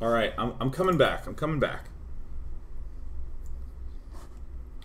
Alright, I'm, I'm coming back. I'm coming back.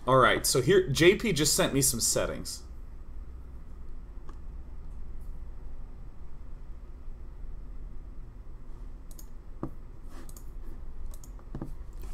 Alright, so here, JP just sent me some settings.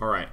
Alright.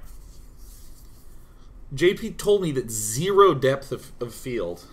JP told me that zero depth of, of field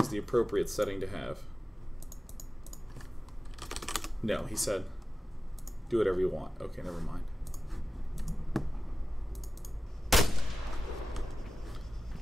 is the appropriate setting to have. No, he said, do whatever you want. Okay, never mind.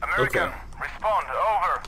American, Okay. respond, over.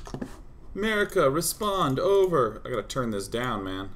America, respond. Over. I gotta turn this down, man.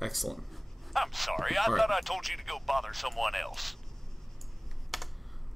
Excellent. I'm sorry, I All right. thought I told you to go bother someone else.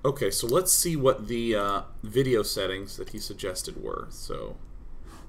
Okay, so let's see what the uh, video settings that he suggested were. So,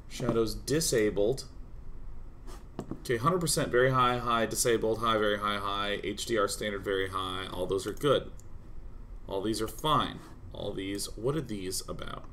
shadows disabled. Okay, 100% very high, high, disabled, high, very high, high, HDR standard very high. All those are good. All these are fine. All these, what are these about?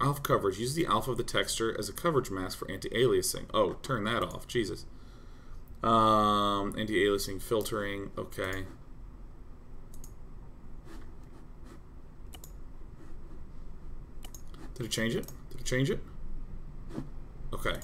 Alpha coverage. Use the alpha of the texture as a coverage mask for anti-aliasing. Oh, turn that off. Jesus. Um, anti-aliasing filtering. Okay. Did it change it? Did it change it? Okay.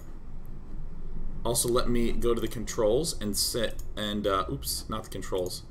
Also, let me go to the controls and set and uh, oops, not the controls.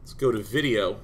Let's go to video.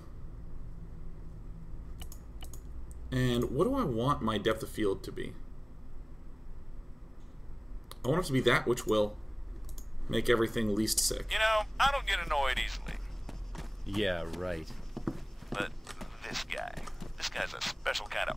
And what do I want my depth of field to be? I want it to be that which will make everything least sick. You know, I don't get annoyed easily, Yeah, right. but this guy, this guy's a special kind of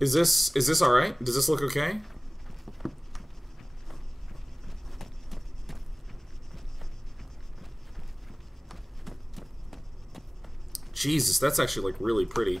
Is this is this all right? Does this look okay? Jesus, that's actually like really pretty.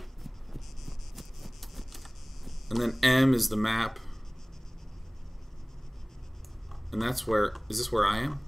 And then M is the map. And that's where is this where I am?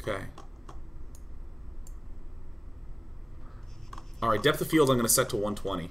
Okay. Alright, depth of field I'm going to set to 120.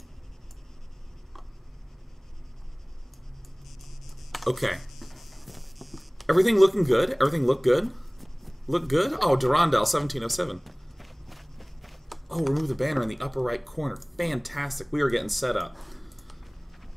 Okay. Everything looking good? Everything look good? Look good? Oh, Durandal, 1707. Oh, remove the banner in the upper right corner. Fantastic. We are getting set up.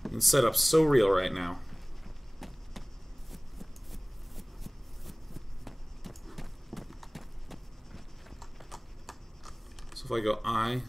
And set up so real right now. So if I go I,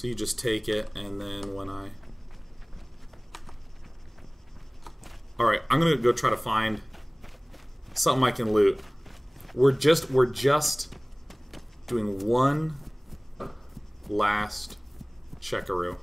so you just take it, and then when I, all right, I'm gonna go try to find something I can loot. We're just we're just doing one last checkaroo.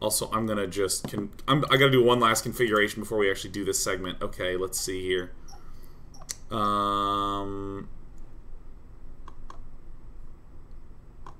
Also, I'm gonna just can I'm, I gotta do one last configuration before we actually do this segment. Okay, let's see here. Um,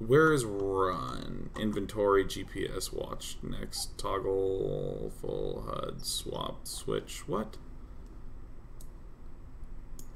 where is run inventory GPS watch next toggle full HUD swap switch what?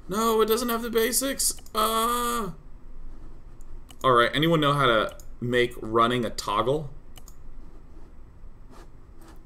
No, it doesn't have the basics. Uh. All right. Anyone know how to make running a toggle?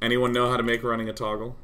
Anyone know how to make running a toggle?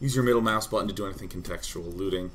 Use your middle mouse button to do anything contextual. Looting.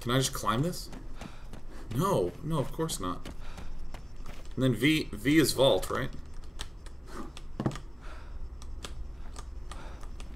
Can I just climb this? No, no, of course not. And then V V is vault, right?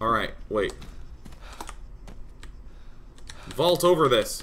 Alright, wait. Vault over this.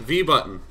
V button.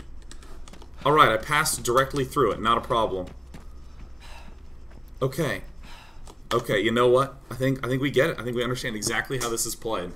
Alright, I passed directly through it, not a problem. Okay. Okay, you know what? I think I think we get it. I think we understand exactly how this is played.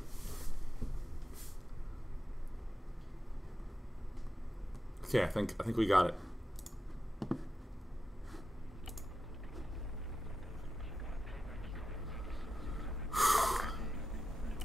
Okay, I think I think we got it.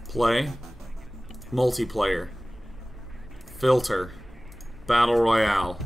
Play. Multiplayer. Filter. Battle Royale.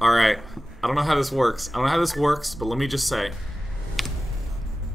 Alright. I don't know how this works. I don't know how this works, but let me just say.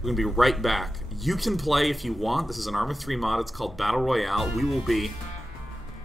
We're going to be right back. You can play if you want. This is an Arma 3 mod. It's called Battle Royale. We will be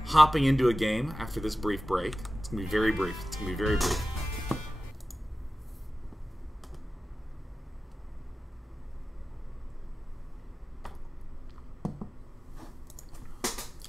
hopping into a game after this brief break. It's going to be very brief. It's going to be very brief.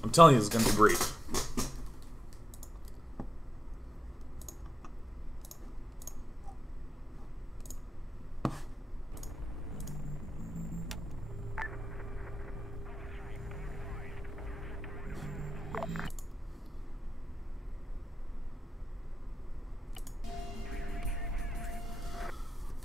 I'm telling you, it's going to be brief.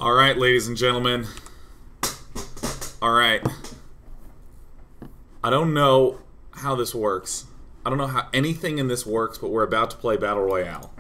All right, ladies and gentlemen. All right. I don't know how this works. I don't know how anything in this works, but we're about to play Battle Royale.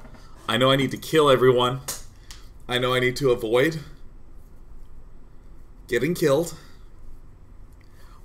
I know I need to kill everyone. I know I need to avoid getting killed.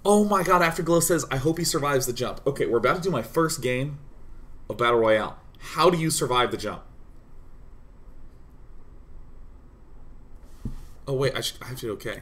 Oh my god, Afterglow says, I hope he survives the jump. Okay, we're about to do my first game of Battle Royale. How do you survive the jump? Oh wait, I, should, I have to okay.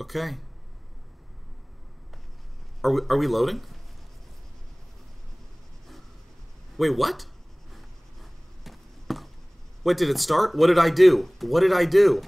Okay. Are we are we loading? Wait, what? Wait, did it start? What did I do? What did I do?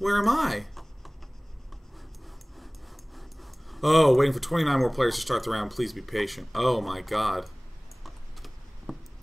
Where am I? Oh, waiting for 29 more players to start the round. Please be patient. Oh my god.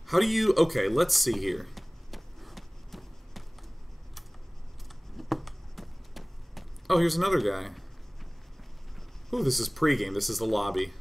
How do you... Okay, let's see here. Oh, here's another guy. Ooh, this is pregame. This is the lobby.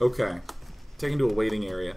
Okay. Taken to a waiting area.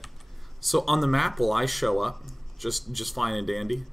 So on the map, will I show up? Just, just fine and dandy?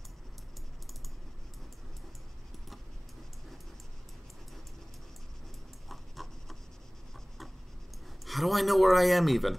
How do I know where I am even?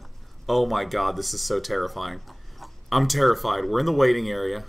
Oh my god, this is so terrifying. I'm terrified. We're in the waiting area.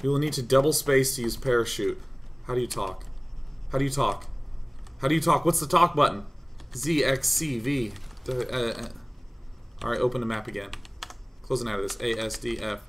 You will need to double space to use parachute. How do you talk? How do you talk? How do you talk? What's the talk button? Z, X, C, V. Uh, uh. Alright, open the map again. Closing out of this. A, S, D, F.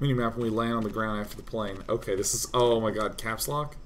Minimap when we land on the ground after the plane. Okay, this is... Oh my god, caps lock?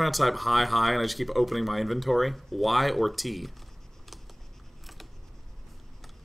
Trying to type hi hi and I just keep opening my inventory. Y or T?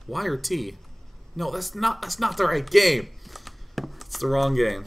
Y or T? No, that's not that's not the right game. It's the wrong game.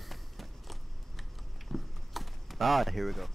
Ah, here we go.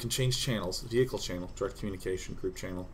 Can change channels. Vehicle channel, direct communication, group channel.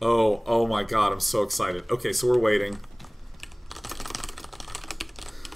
Oh, oh my god, I'm so excited. Okay, so we're waiting.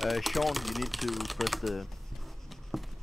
Uh, Sean, you need to press the...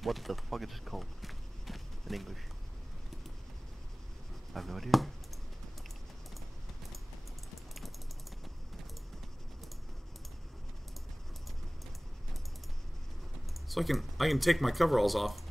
What the fuck is it called? In English. I have no idea. So I can I can take my coveralls off.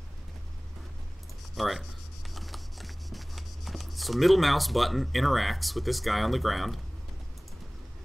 Alright. So middle mouse button interacts with this guy on the ground.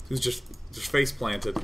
Who's just just face planted.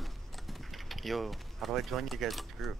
Yo, how do I join you guys' group?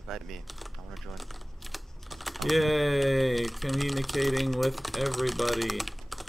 Invite me. I wanna join. Yay! Communicating with everybody.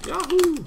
Yahoo!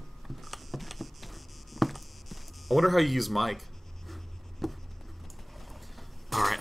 I wonder how you use mic.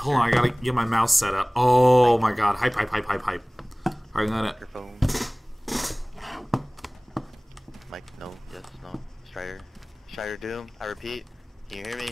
Hold on. I gotta get my mouse set up. Oh my god. Hype, hype, hype, hype, hype. Alright, I'm gonna. Microphone. Mike, no, yes, no. Strider. Strider Doom, I repeat. Can you hear me?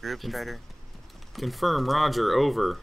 Group Strider. Confirm, Roger, over.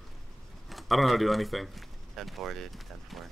I don't know how to do anything. 10 dude. 10 4.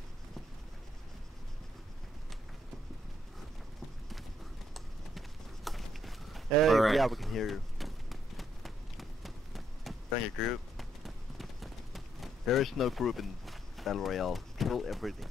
Hey, Alright. yeah, we can hear you. Join your group. There is no group in Battle Royale. Kill everything.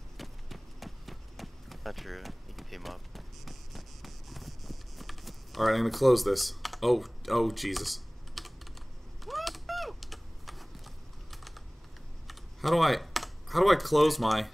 Not true. You can team up. Alright, I'm gonna close this. Oh, oh, Jesus. How do I, how do I close my,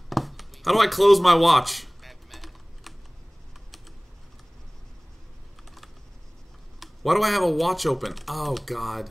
how do I close my watch? Why do I have a watch open? Oh, God.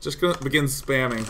Just gonna begin spamming.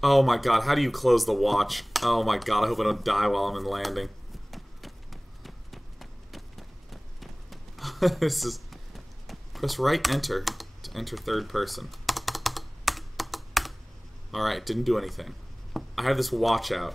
Oh my god, how do you close the watch? Oh my god, I hope I don't die while I'm in landing. this is... Press right enter to enter third person. Alright, didn't do anything. I have this watch out.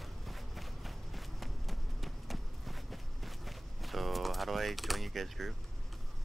So, how do I join you guys' group?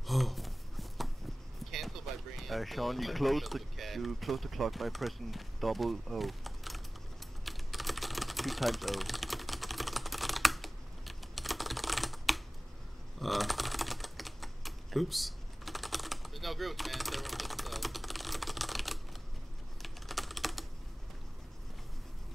Oh, Cancel by bringing Uh, Sean, you close the you close the clock by pressing double O. Two times O. uh... Oops. There's no groups, man. Everyone just, uh,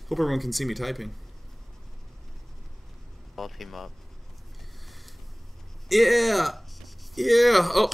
Hope everyone can see me typing. All team up. Yeah! Yeah! Oh!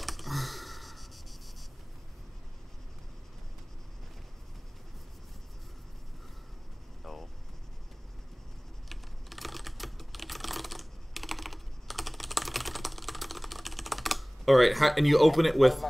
Alright, and you open it with...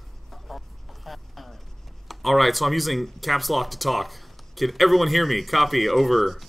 Alright, so I'm using caps lock to talk. Can everyone hear me? Copy, over.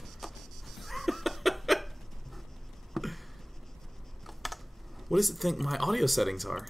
What does it think my audio settings are?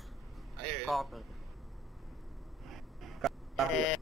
I. Copy. Uh,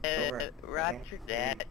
roger that.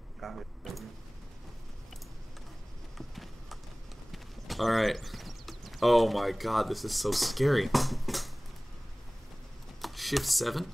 Alright. Oh my god, this is so scary. Shift 7?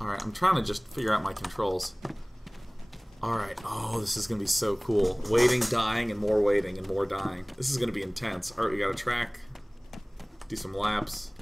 Alright, I'm trying to just figure out my controls. Alright, oh, this is gonna be so cool. Waiting, dying, and more waiting, and more dying. This is gonna be intense. Alright, we got a track. Do some laps.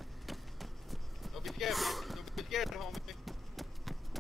Don't be scared. Don't be scared, homie.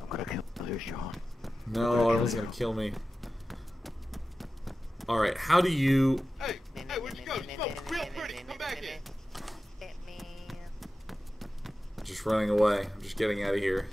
I'm gonna kill oh, you, Sean. No, everyone's gonna kill me. Alright, how do you... Hey, hey, where'd you go? You spoke real pretty. Come back here. Just running away. I'm just getting out of here.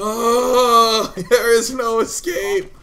Oh, there is no escape.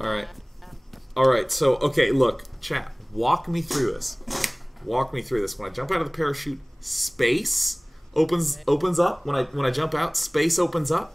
Alright. Alright, so, okay, look, chat, walk me through this. Walk me through this. When I jump out of the parachute, space opens opens up. When I when I jump out, space opens up.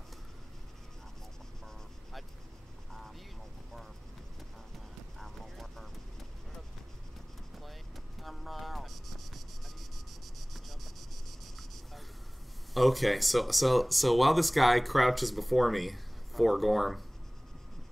Okay, so so so while this guy crouches before me, for Gorm,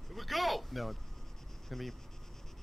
Here we go. No, it's gonna be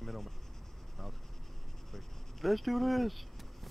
middle. Mouse. Wait, Let's do this.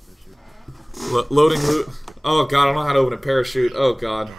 there she is. lo- loading loot. Oh god, I don't know how to open a parachute. Oh god.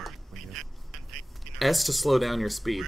S to slow down your speed.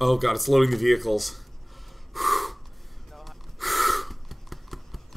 Oh god, it's loading the vehicles.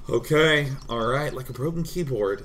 Okay, alright, like a broken keyboard.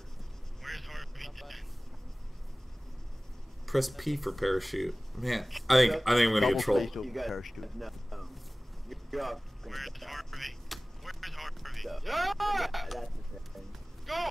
Press P for parachute. Man, I think I think I'm gonna Double get trolled. Space to open parachute. Yeah. Go.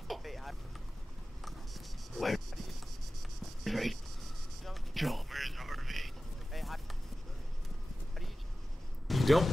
Wait. You don't.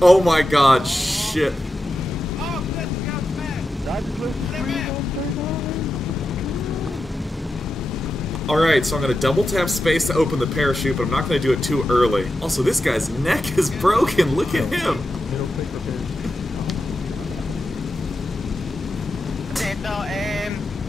Oh my god, shit. Oh, let's go fast. That's the Let. Alright, so I'm gonna double tap space to open the parachute, but I'm not gonna do it too early. Also, this guy's neck is broken. Look at him. Middle click for parachute.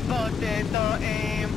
Potato aim.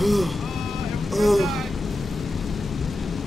Oh.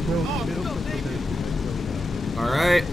Bro, Oh, middle still click All right.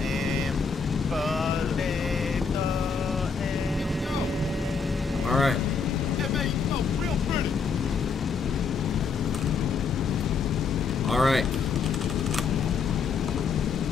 Aim. Potato aim. All right. Yeah, man, you so real pretty. All right.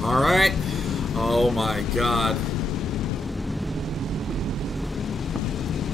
All right. Oh my god.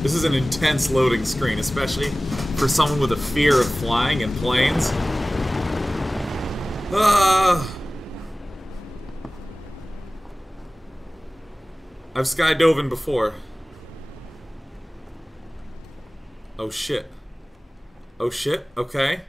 This is an intense loading screen, especially for someone with a fear of flying and planes. Ah. I've skydoven before. Oh shit. Oh shit, okay.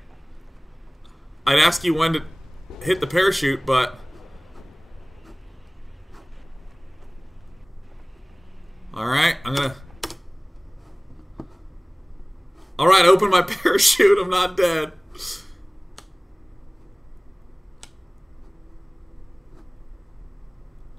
I'd ask you when to hit the parachute, but... Alright, I'm gonna... Alright, open my parachute, I'm not dead.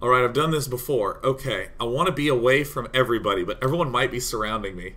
Alright, I've done this before. Okay, I want to be away from everybody, but everyone might be surrounding me.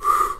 Whew.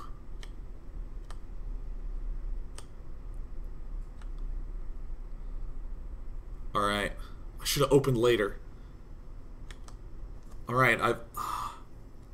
Alright. I should have opened later. Alright, I've...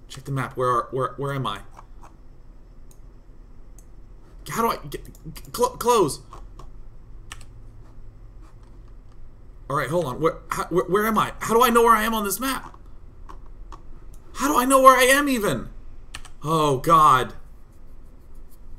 check the map. Where are... Where, where am I? How do I... Get, cl close! Alright, hold on. Where, how, where... Where am I? How do I know where I am on this map? How do I know where I am, even? Oh, God.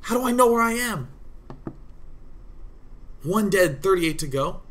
How do I know where I am? One dead, 38 to go.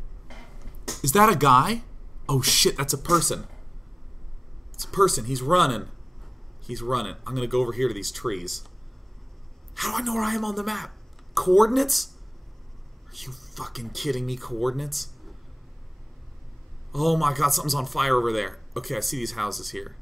Is that a guy? Oh shit, that's a person. It's a person. He's running. He's running. I'm gonna go over here to these trees. How do I know where I am on the map? Coordinates? Are you fucking kidding me? Coordinates? Oh my god, something's on fire over there. Okay, I see these houses here.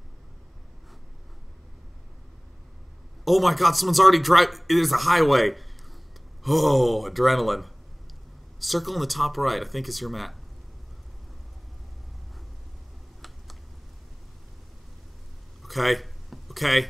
Oh my god, someone's already drive. There's a highway. Oh, adrenaline. Circle in the top right, I think is your map. Okay. Okay.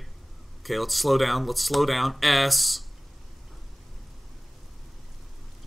Okay, let's slow down. Let's slow down. S.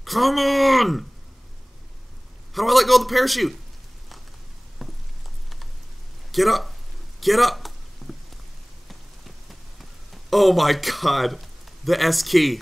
Come on! How do I let go of the parachute? Get up. Get up. Oh my god. The S key.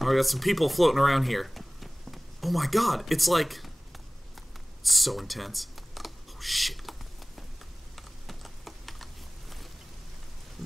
Oh, we got some people floating around here. Oh my god, it's like... It's so intense. Oh shit.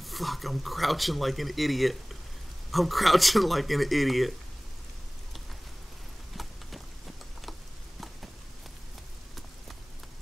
Fuck, I'm crouching like an idiot. I'm crouching like an idiot.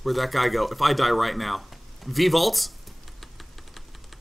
Where'd that guy go? If I die right now. V-Vaults?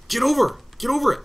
Get over! Get over it!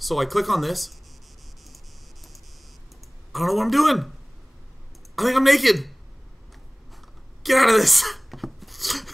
So I click on this. I don't know what I'm doing. I think I'm naked. Get out of this.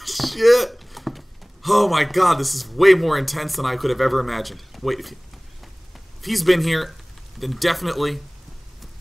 Shit. Oh my god, this is way more intense than I could have ever imagined. Wait, if, he, if he's been here, then definitely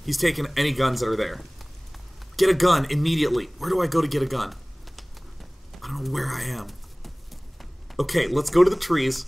he's taken any guns that are there. Get a gun immediately. Where do I go to get a gun? I don't know where I am. Okay, let's go to the trees.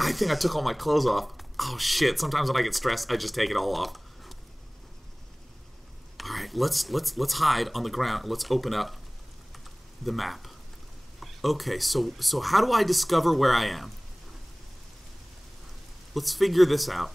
I think I took all my clothes off. Oh shit, sometimes when I get stressed, I just take it all off. Alright, let's let's let's hide on the ground. Let's open up the map. Okay, so so how do I discover where I am? Let's figure this out.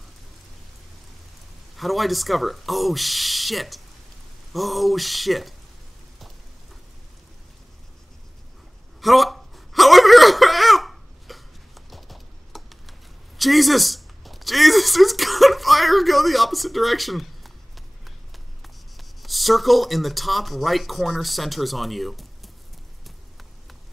How do I discover? Oh shit. Oh shit. How do I how do I figure out? Jesus! Jesus, there's gunfire! Go the opposite direction. Circle in the top right corner centers on you.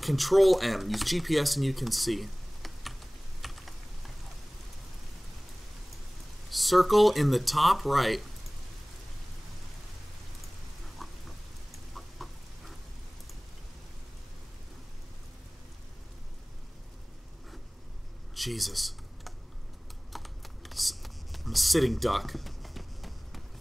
Control M. Use GPS and you can see. Circle in the top right. Jesus. I'm a sitting duck.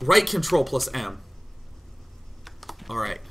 Right control plus M. Alright.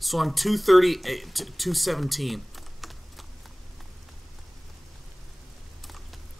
So I'm 238, 217.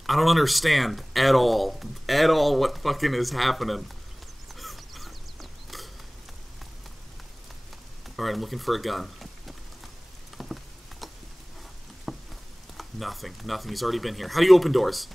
I don't understand at all. At all what fucking is happening. Alright, I'm looking for a gun. Nothing. Nothing. He's already been here. How do you open doors?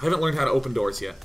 I haven't learned how to open doors yet.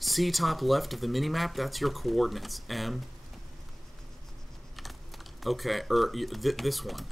See top left of the minimap? That's your coordinates. M. Okay, er, or th this one.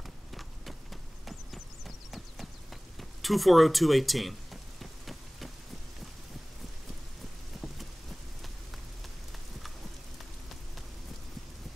240-218.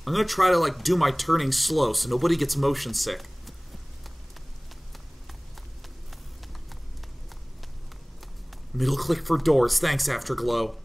I'm gonna try to like do my turning slow so nobody gets motion sick. Middle click for doors. Thanks, Afterglow.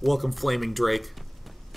Welcome, Flaming Drake.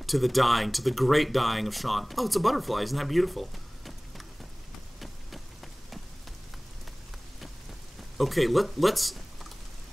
To the dying, to the great dying of Sean. Oh, it's a butterfly. Isn't that beautiful? Okay, let, let's,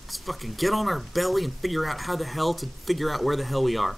let's fucking get on our belly and figure out how the hell to figure out where the hell we are.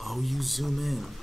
Oh, you zoom in.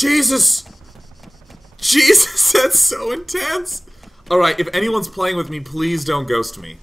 Jesus! Jesus, that's so intense! Alright, if anyone's playing with me, please don't ghost me.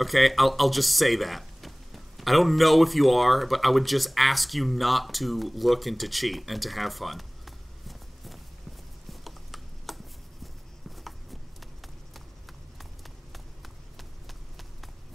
Okay, I'll, I'll just say that. I don't know if you are, but I would just ask you not to look and to cheat and to have fun.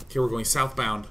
Okay, we're going southbound.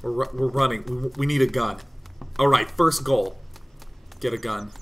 We're, we're running. We, we need a gun. Alright, first goal. Get a gun.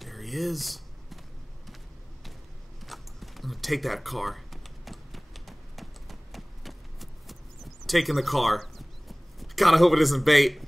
There he is. Take that car. Taking the car. Gotta hope it isn't bait.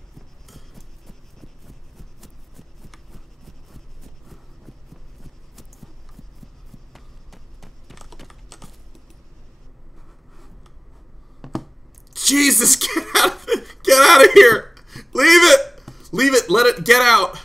Jesus, get out! Get out of here! Leave it! Leave it! Let it get out!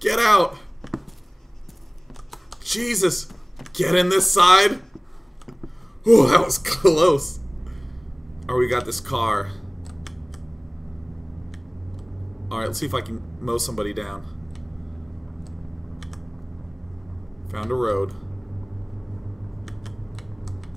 Get out! Jesus! Get in this side! Ooh, that was close. Or we got this car. Alright, let's see if I can mow somebody down. Found a road.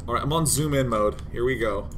Alright, I'm on zoom in mode. Here we go.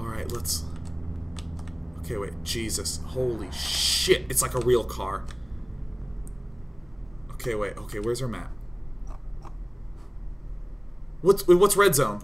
Alright, let's... Okay, wait. Jesus. Holy shit. It's like a real car. Okay, wait. Okay, where's our map? What's what's red zone?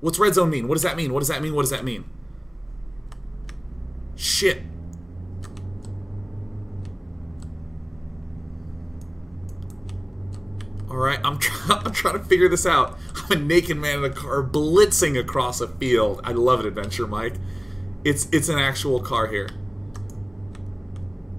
What's red zone mean? What does that mean? What does that mean? What does that mean? Shit. Alright, I'm, try I'm trying to figure this out. I'm a naked man in a car blitzing across a field. I love it, Adventure Mike. It's it's an actual car here.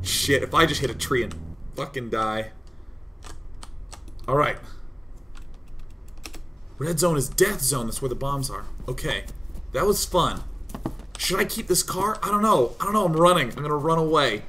Shit, if I just hit a tree and fucking die. Alright. Red zone is death zone. That's where the bombs are. Okay. That was fun. Should I keep this car? I don't know. I don't know. I'm running. I'm gonna run away.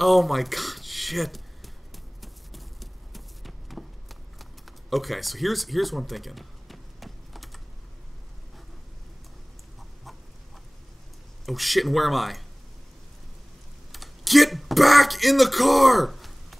Oh my god. Shit. Okay, so here's here's what I'm thinking. Oh shit, and where am I? Get back in the car!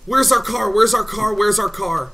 Where's our car? Where's our car? Where's our car?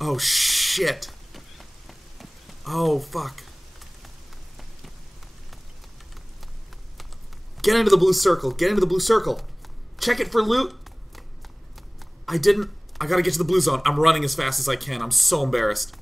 Oh shit. Oh fuck. Get into the blue circle. Get into the blue circle. Check it for loot. I didn't. I gotta get to the blue zone. I'm running as fast as I can. I'm so embarrassed.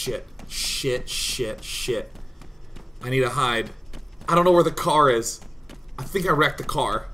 shit. Shit, shit, shit. I need to hide. I don't know where the car is. I think I wrecked the car.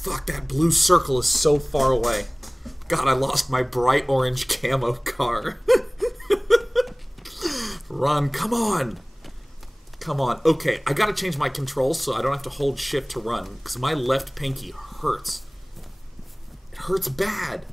Fuck, that blue circle is so far away. God, I lost my bright orange camo car. Run, come on! Come on. Okay, I gotta change my controls so I don't have to hold shift to run, because my left pinky hurts. It hurts bad.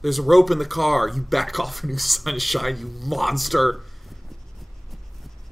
There's a rope in the car. You back off, New Sunshine, you monster.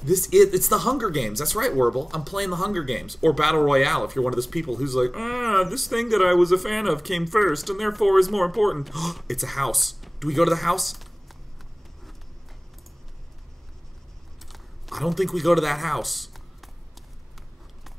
This it, it's the Hunger Games. That's right, Warble. I'm playing the Hunger Games or Battle Royale. If you're one of those people who's like, ah, this thing that I was a fan of came first, and therefore is more important. it's a house. Do we go to the house? I don't think we go to that house.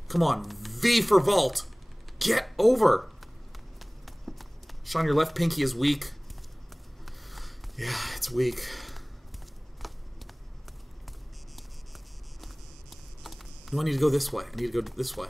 Come on, V for vault. Get over. Sean, your left pinky is weak. Yeah, it's weak. No, I need to go this way. I need to go this way.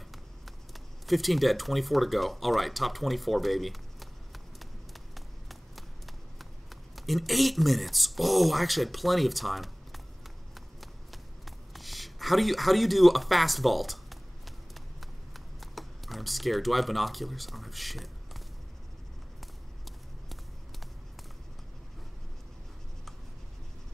15 dead, 24 to go. Alright, top 24, baby. In 8 minutes! Oh, I actually had plenty of time. How do you how do you do a fast vault? I'm scared. Do I have binoculars? I don't have shit.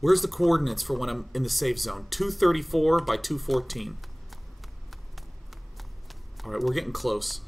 Where's the coordinates for when I'm in the safe zone? 234 by 214. Alright, we're getting close.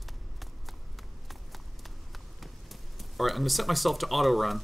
Alright, I'm going to set myself to auto run.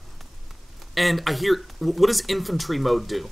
And I hear... What does infantry mode do?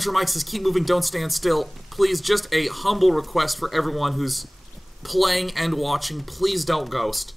Adventure Mike says, keep moving, don't stand still. Please, just a humble request for everyone who's playing and watching, please don't ghost.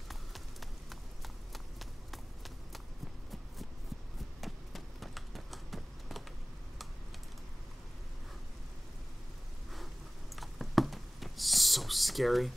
So scary.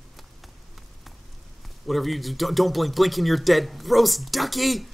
Whatever you do, don't, don't blink. Blink and you're dead. Roast ducky!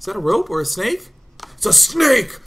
Is that a rope or a snake? It's a snake!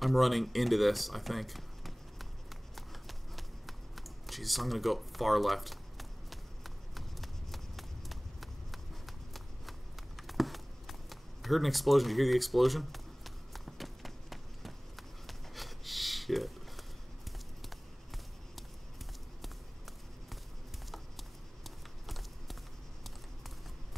I'm running into this, I think. Jesus, I'm gonna go far left. I heard an explosion. Did you hear the explosion?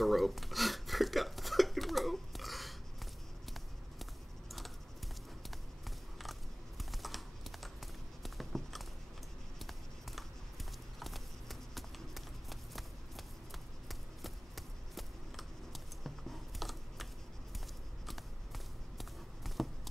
The rope. forgot the fucking rope.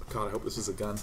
God, I hope this is a gun.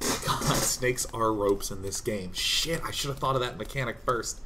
God, snakes are ropes in this game. Shit, I should have thought of that mechanic first.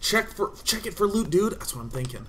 Check for check it for loot, dude. That's what I'm thinking.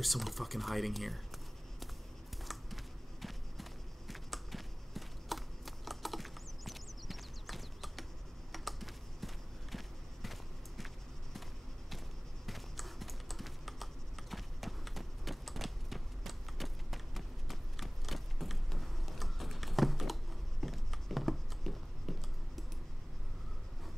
There's someone fucking hiding here.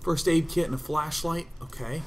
First aid kit and a flashlight. Okay.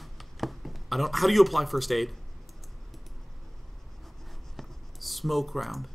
I don't. How do you apply first aid? Smoke round.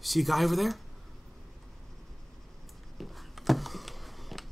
See a guy over there?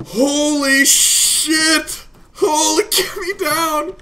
Holy shit! Holy, get me down!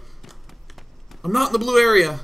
I'm not in the blue area.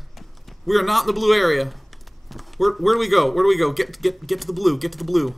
We are not in the blue area. Where where do we go? Where do we go? Get get get to the blue. Get to the blue.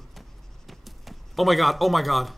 Oh my god. Oh my god.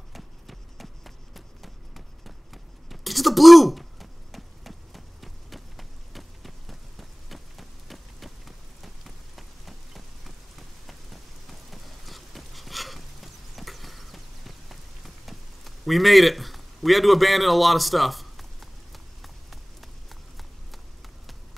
We made it. We had to abandon a lot of stuff.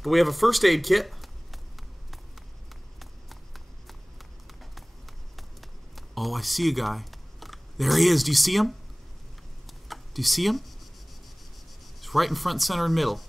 But we have a first aid kit. Oh, I see a guy. There he is. Do you see him? Do you see him? He's right in front, center, and middle.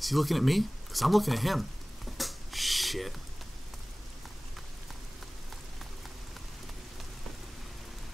Is he looking at me? Because I'm looking at him. Shit.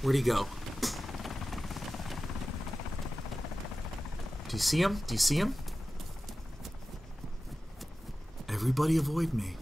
Where'd he go? Do you see him? Do you see him? Everybody avoid me.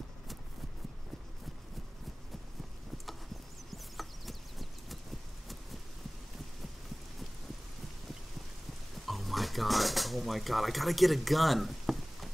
Oh my god. Oh my god. I gotta get a gun.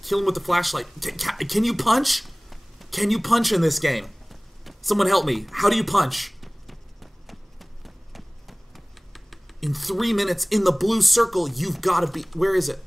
Kill him with the flashlight. Can, can, you punch? Can you punch in this game? Someone help me. How do you punch? In three minutes, in the blue circle, you've got to be. Where is it?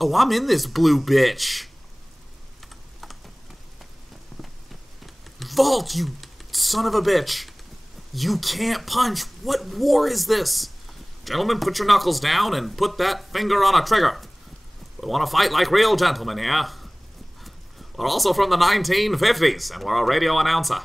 Oh, I'm in this blue bitch. Vault, you son of a bitch. You can't punch. What war is this? Gentlemen, put your knuckles down and put that finger on a trigger. We want to fight like real gentlemen here. We're also from the 1950s, and we're a radio announcer.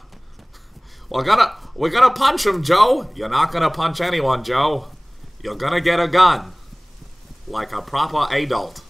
We're gonna, we're gonna punch him, Joe. You're not gonna punch anyone, Joe. You're gonna get a gun. Like a proper adult.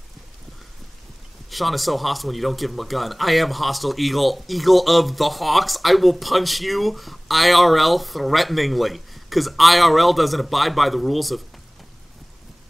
Sean is so hostile when you don't give him a gun. I am hostile, Eagle. Eagle of the Hawks. I will punch you IRL threateningly. Because IRL doesn't abide by the rules of...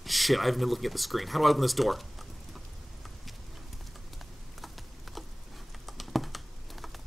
Shit, I haven't been looking at the screen. How do I open this door?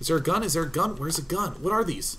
Is there a gun? Is there a gun? Where's a gun? What are these?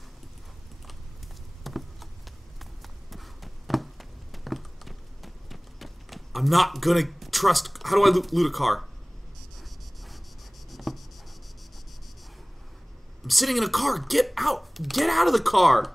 I'm not gonna trust... How do I loot, loot a car? I'm sitting in a car. Get out. Get out of the car.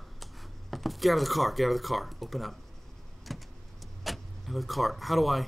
Get out of the car. Get out of the car. Open up. Out of the car. How do I...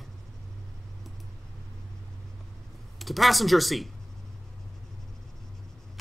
To passenger seat.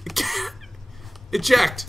Eject.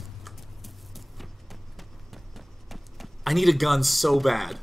I need a gun so bad.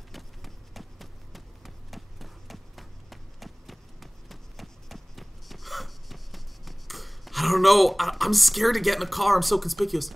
Don't know. I, I'm scared to get in a car. I'm so conspicuous.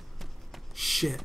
Shit.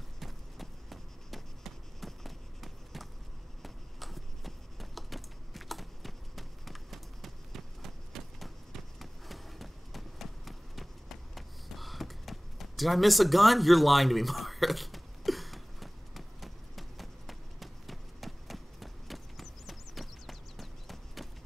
Fuck. Did I miss a gun? You're lying to me, Mark.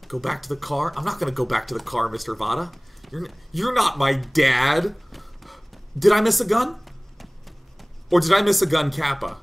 Go back to the car? I'm not gonna go back to the car, Mr. Vada. You're, you're not my dad. Did I miss a gun? Or did I miss a gun, Kappa?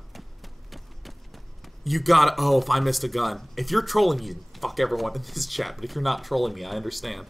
You gotta. Oh, if I missed a gun. If you're trolling me, fuck everyone in this chat. But if you're not trolling me, I understand.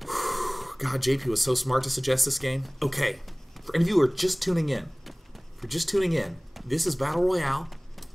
God, JP was so smart to suggest this game. Okay, for any of you who are just tuning in, you're just tuning in, this is Battle Royale.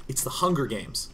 It's the Hunger Games.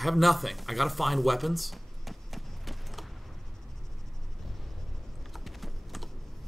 I have nothing. I gotta find weapons.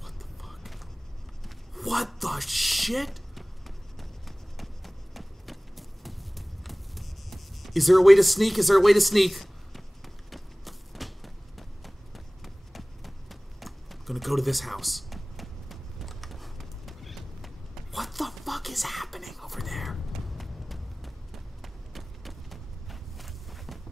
What the fuck? What the shit? Is there a way to sneak? Is there a way to sneak? I'm gonna go to this house. What the fuck is happening over there?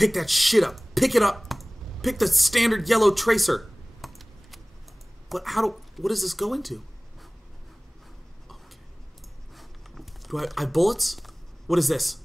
Pick that shit up. Pick it up. Pick the standard yellow tracer. What? How do? What is this going to? Okay. Do I? I have bullets? What is this?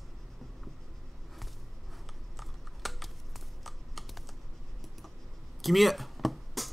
Give me a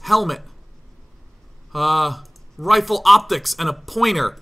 helmet. Uh, rifle optics and a pointer.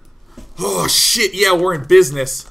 Oh shit! Yeah, we're in business.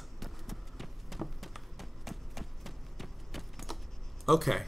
Okay.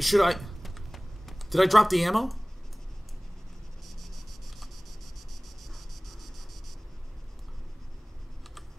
Should I... Did I drop the ammo?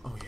Oh, yeah.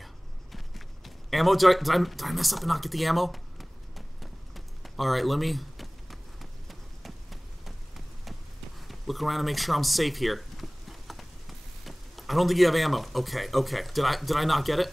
Ammo? Did I, did I, did I mess up and not get the ammo? Alright, let me... Look around and make sure I'm safe here. I don't think you have ammo. Okay, okay. Did I did I not get it?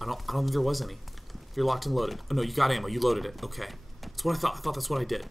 I don't I don't think there was any. You're locked and loaded. Oh no, you got ammo. You loaded it. Okay. That's what I thought. I thought that's what I did.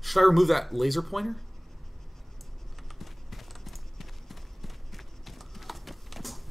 Should I remove that laser pointer?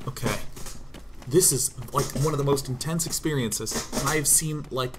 Okay. This is like one of the most intense experiences I have seen like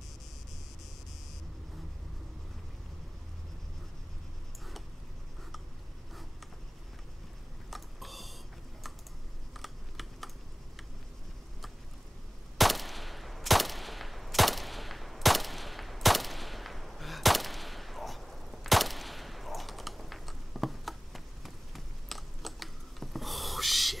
Oh shit.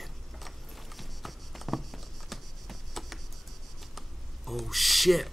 Oh shit.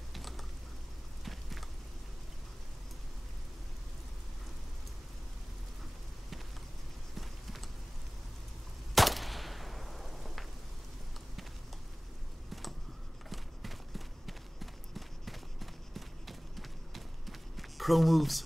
Pro moves.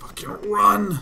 Fucking run!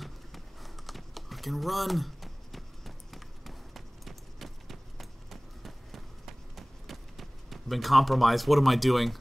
Fucking run! I've been compromised. What am I doing?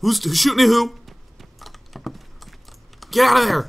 Who's, who's shooting at who? Get out of there!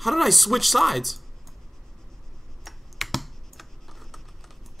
How did I switch sides?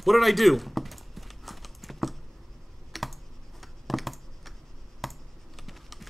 What did I do?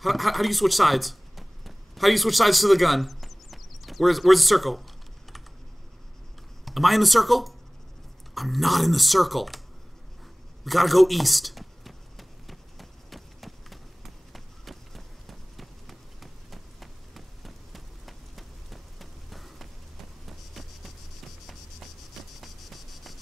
How, how, how do you switch sides? How do you switch sides to the gun? Where's where's the circle? Am I in the circle? I'm not in the circle. We gotta go east.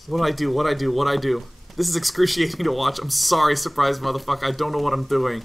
What I do? What I do? What I do? This is excruciating to watch. I'm sorry, surprise motherfucker. I don't know what I'm doing.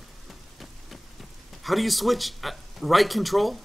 How do you switch? Uh, right control?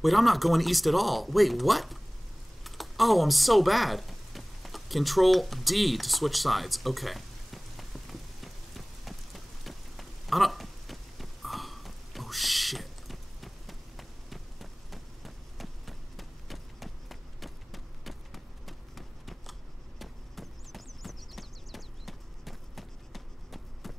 Wait, I'm not going east at all. Wait, what? Oh, I'm so bad. Control D to switch sides. Okay. I don't. Oh shit.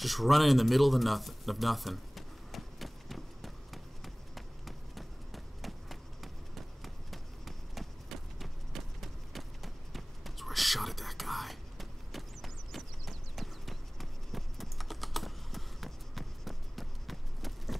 Just running in the middle of nothing of nothing. That's where I shot at that guy.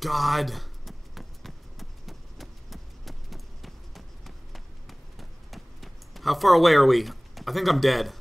God. How far away are we? I think I'm dead.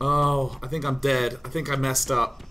Oh, I think I'm dead. I think I messed up.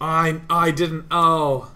I I didn't. Oh.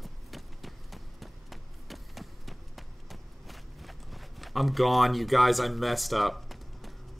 I'm gone, you guys. I messed up.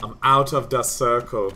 I'm out of the circle.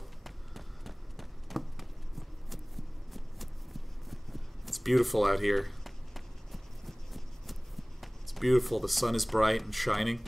It's beautiful out here. It's beautiful. The sun is bright and shining.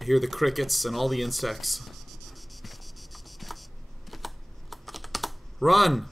I hear the crickets and all the insects. Run!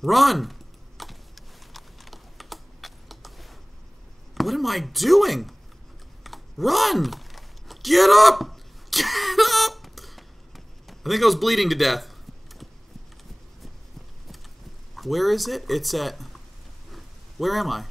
Run! What am I doing? Run! Get up! Get up! I think I was bleeding to death. Where is it? It's at... Where am I?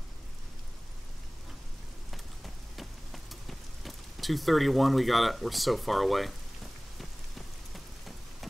231, we got it. We're so far away.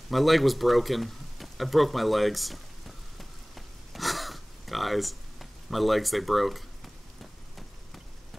My leg was broken. I broke my legs. Guys, my legs, they broke.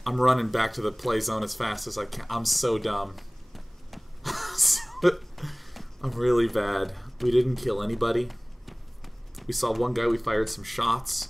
I'm running back to the play zone as fast as I can. I'm so dumb. I'm really bad. We didn't kill anybody. We saw one guy, we fired some shots.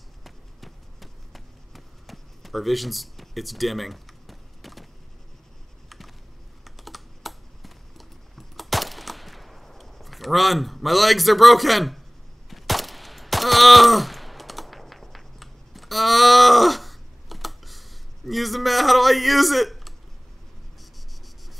Our vision's, it's dimming. Run! My legs, they're broken! Ugh! Ugh! Use the med. How do I use it?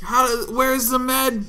How? Do, where's the med?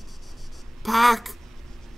Pack,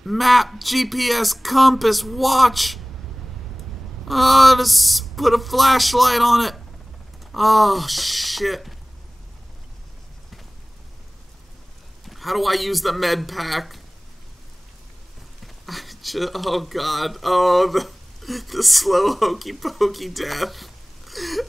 map, GPS, compass, watch. Oh, just put a flashlight on it. Oh shit. How do I use the med pack? Oh god. Oh, the, the slow hokey pokey death.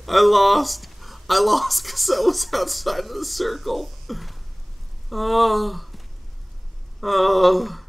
I lost. I lost because I was outside of the circle. Oh. Oh.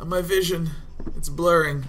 Uh, my vision. It's blurring.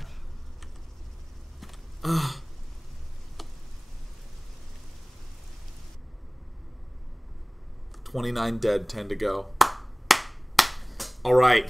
Ugh. Twenty-nine dead, ten to go. All right.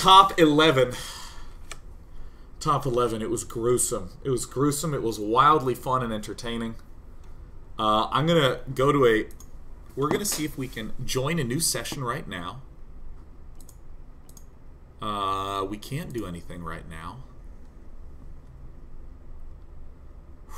Top eleven. Top eleven. It was gruesome. It was gruesome. It was wildly fun and entertaining. Uh, I'm gonna go to a. We're gonna see if we can join a new session right now. Uh, we can't do anything right now.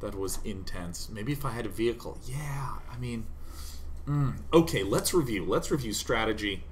That was intense. Maybe if I had a vehicle. Yeah, I mean... Mm. Okay, let's review. Let's review strategy.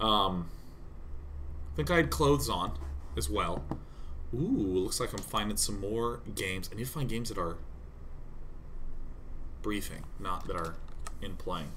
Um, I think I had clothes on as well. Ooh, looks like I'm finding some more games. I need to find games that are briefing, not that are in playing.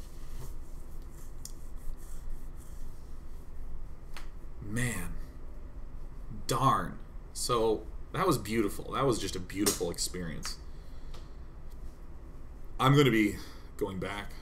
Man. Darn. So, that was beautiful. That was just a beautiful experience. I'm going to be going back.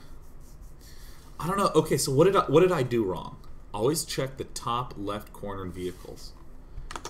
I don't know. Okay, so what did I, what did I do wrong? Always check the top left corner in vehicles.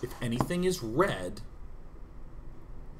If anything is red,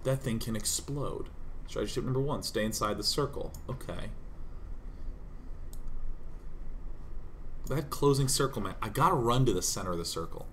that thing can explode. Strategy tip number one, stay inside the circle. Okay. That closing circle, man. I gotta run to the center of the circle.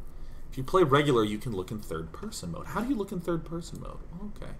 If you play regular, you can look in third person mode. How do you look in third person mode? Okay.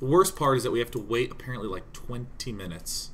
The worst part is that we have to wait apparently like 20 minutes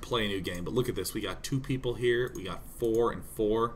to play a new game. But look at this. We got two people here. We got four and four.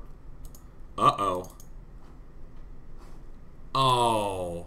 Uh-oh. Oh.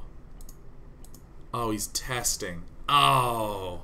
Oh, he's testing. Oh.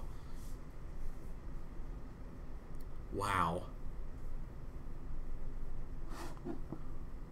Wow.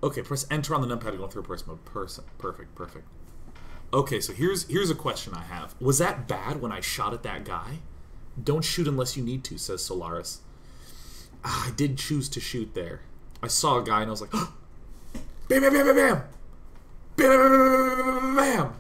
Okay, press enter on the numpad to go through person mode. Person. Perfect, perfect. Okay, so here's here's a question I have. Was that bad when I shot at that guy? Don't shoot unless you need to, says Solaris. Ah, I did choose to shoot there. I saw a guy and I was like, bam, bam, bam, bam, bam, bam, bam, bam.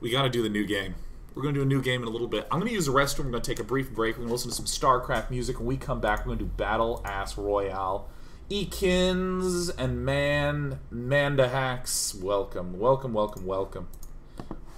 We got to do the new game. We're to do a new game in a little bit. I'm to use the restroom. We're to take a brief break. We're to listen to some StarCraft music. When we come back, we're to do Battle Ass Royale. Ekins and Man Mandahacks, welcome, welcome, welcome, welcome.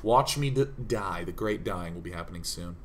Watch me die. The great dying will be happening soon.